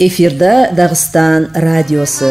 эфирда дагыстан радиосу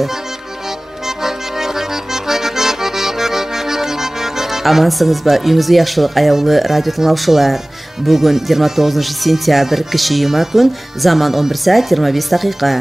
амансыңызбы үйүңүзгө жакшылык аялы радио тыңлоочулар бүгүн жыйырма тогузунчу сентябрь киши юма күн заман он бир саат жыйырма беш дакыйка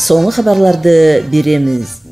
соңку кабарларды беребиз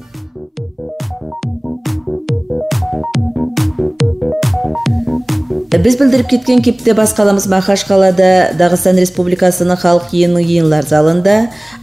биз билдирип кеткен кепте бас калабыз махашкалада дагыстан республикасынын калк кийининин жыйындар залында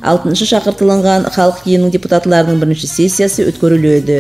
алтымыш шакыртылган калк кийининин депутатларынын биринчи сессиясы өткөрүлүүдө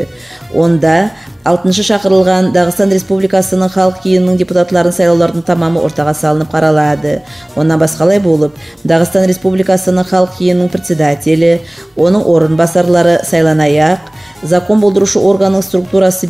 онда алтымыш чакырылган дагыстан республикасынын калк кийининин депутатларын сайлоолордун тамамы ортого салынып каралады мындан башкалай болуп дагыстан республикасынын калк кийининин председатели онун орун басарлары сайланаяк закон болдурушу органдын структурасы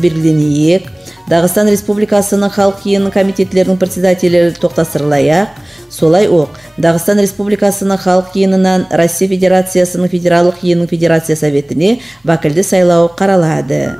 дагыстан республикасынын калк кийининин комитетлеринин председательдери токтоштурулаяк солай ок дагыстан республикасынын калк кийининен россия федерациясынын федералдык кийининин федерация советине вакилдик сайлоо каралады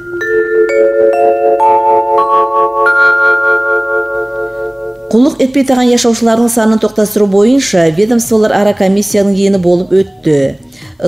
кулдук этпей таган жашоочулардын санын токтоштуруу боюнча ведомстволор ара комиссиянын кийини болуп өттү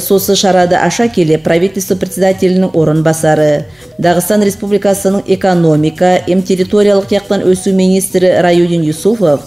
сосы шарада аша келе правительство председателинин орун басары дагыстан республикасынын экономика эм территориялык жактан өсүү министри раюдин юсуфов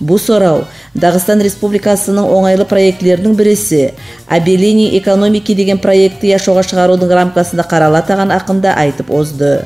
бул суроо дагыстан республикасынын оңайлуу проектилеринин бириси обеление экономики деген проектти жашоого чыгаруунун рамкасында карала атаган акында айтып озду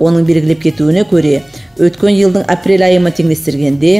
онун белгилеп кетүүнө көрө өткөн жылдын апрель айы менен теңдештиргенде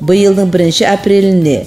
быйылдын биринчи апрелине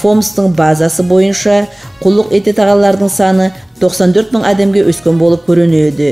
фомстун базасы боюнча кулдук эте тагалардын саны токсон төрт миң адамга өскөн болуп көрүнүүдө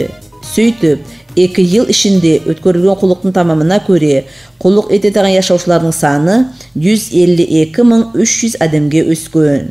сөйтүп эки жыл ичинде өткөрүлгөн кулдуктун тамамына көрө кулдук эте таган жашоочулардын саны жүз элүү эки миң үч жүз адамга өскөн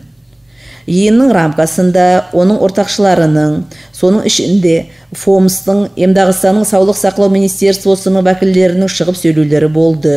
жыйындын рамкасында онун ортакчыларынын сонун ичинде фомстун эм дагыстанның саулык сактоо министерствосунун вакилдеринин чыгып сүйлөөлөрү болду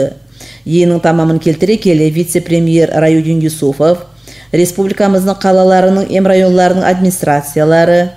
жыйындын тамамын келтире келе вице премьер раюдин юсуфов республикабыздын калаларынын эм районларынын администрациялары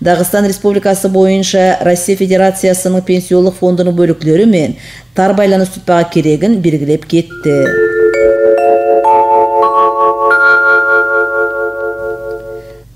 дагыстан республикасы боюнча россия федерациясынын пенсиондук фондунун бөлүклөрү менен тар байланыш тутпага керегин белгилеп кетти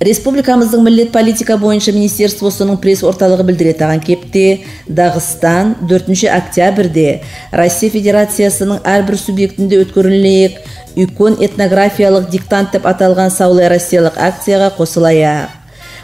республикабыздын милдет политика боюнча министерствосунун пресс орталыгы билдире таган кепти дагыстан төртүнчү октябрде россия федерациясынын ар бир субъектинде өткөрүлэек үлкөн этнографиялык диктант деп аталган саулай россиялык акцияга косулаяк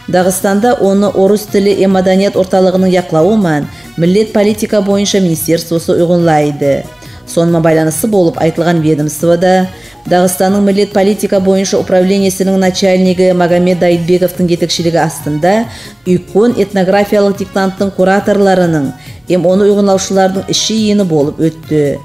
дагыстанда оны орус тили эм маданият орталыгынын яклауы менен милдет политика боюнча министерствосу уйгунлайды сонун менен байланыштуу болуп айтылган ведомствода дагыстандын милдет политика боюнча управлениясынын начальниги магомед дайытбековдун жетекчилиги астында үлкөн этнографиялык диктанттын кураторлорунун эми ону уйгунлоочулардын иш жыйыны болуп өттү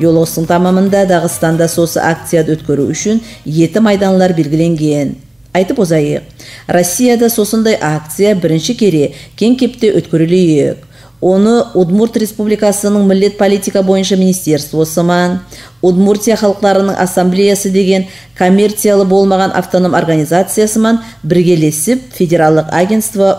жолугуштун тамамында дагыстанда сосы акцияды өткөрүү үчүн эти майданлар белгиленген айтып озайык россияда сосундай акция биринчи кере кең кепте өткөрүлүйүк оны удмурт республикасынын милдет политика боюнча министерствосу менен удмуртия халыкларынын ассамблеясы деген коммерциялуу болмаган автоном организациясы менен биргелешип федералдык агентство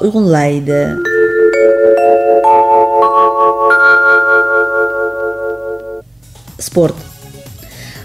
уйгунлайды спорт.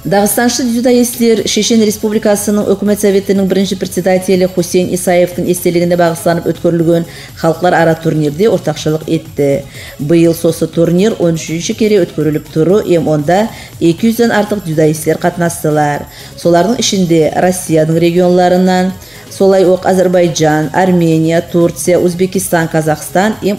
Дагыстанчы дзюдоисттер шешен республикасынын өкмөт советинин биринчи председатели хусейн исаевдин эстелигине багышланып өткөрүлгөн халыклар ара турнирде ортакчылык этти. Быйыл сосы турнир он үчүнчү кере өткөрүлүп туру эми онда эки жүздөн артык дзюдоисттер катнаштылар солардын ичинде россиянын регионларынан солай ок азербайжан армения турция узбекистан казакстан эм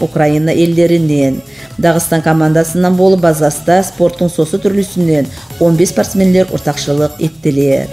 украина элдеринен дагыстан командасынан болуп базаста спорттун сосу түрлүсүнөн он беш спортсмендер ортакчылык эттилер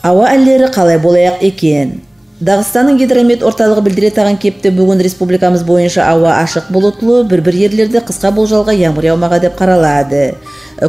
аба аллери калай болояк экен дагыстандын гидромет орталыгы билдире таган кепте бүгүн республикабыз боюнча аба ашык булуттуу бир бир жерлерде кыска болжолго жамгыр жаумага деп каралады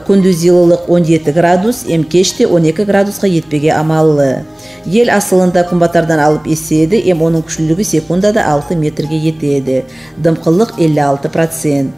күндүз жылуулук он жети градус эми кечте он эки градуска жетпеге амаллы эл асылында күн батардан алып эседи эми онун күчтүүлүгү секундада алты метрге жетеди дымкылык элүү алты процент.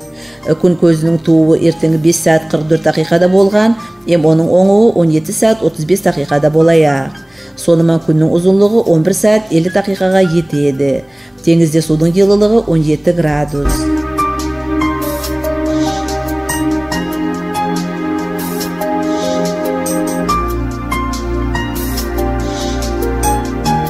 Күн көзүнүн туубу эртеңки беш саат кырк төрт дакыйкада болгон эми онун оңугу он жети саат отуз беш дакыйкада болояк узунлугу он бир саат элүү дакыйкага жетеди теңизде суудун жылуулугу он жети градус.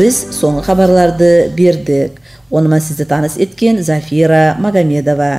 Біз соңғы хабарларды бердік онымен сізді таныс еткен зафира магомедова